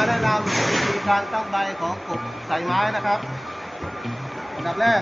มาแนะนำวิธีการตั้งใบของกบใส่ไม้นะครับอันดับแรก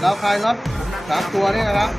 เราคลายน็อตสามตัวนี้นะครับ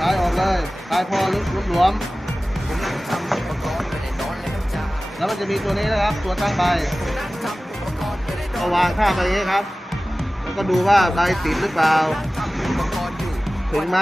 คลายออกเลยคลายพอลุกหลวมแล้วมันจะมีตัวนี้นะครับ ตัวตั้งใบก็วางข้างไปอย่างนี้ครับ แล้วก็ดูว่าใบติดหรือเปล่าถึงไหม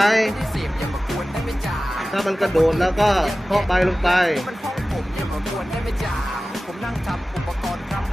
ถ้ามันกระโดดแล้วก็เคาะใบลงไป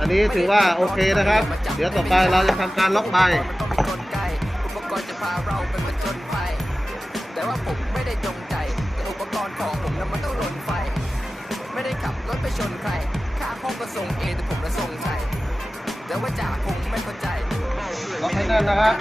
อันนี้ถือว่าโอเคนะครับ เดี๋ยวต่อไปเราจะทำการล็อกใบอุปกรณ์จะพาเราไปผจญภัยแต่ว่าผมไม่ได้จงใจแต่อุปกรณ์ของผมนั้นมันต้องหล่นไฟ ไม่ได้ขับรถไปชนใครค่าห้องก็ส่งเองแต่ผมละส่งใจแต่ว่าจ่าคงไม่เข้าใจล็อกให้แน่นนะครับ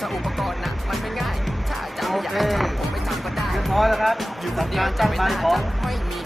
ถ้าอุปกรณ์น่ะมันไม่ง่าย ถ้าจ่าอยากให้ทำผมไม่ทำก็ได้เรียบร้อยแล้วครับอยู่คกับนเดียกาวรจะตั้งไม่ใบน่าของจะไม่มี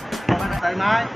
thoải mái